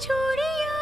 चूड़िया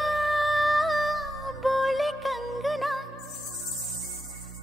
बोले कंगना।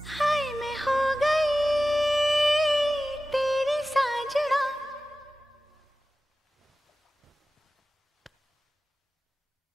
हाय मैं हो गई तेरी साजना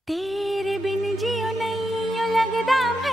तेरे बिन जियो नहीं लगदा।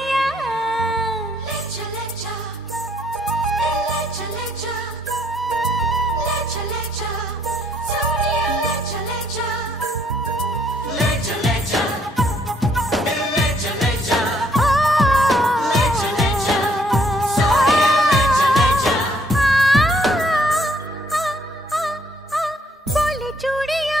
चूड़िया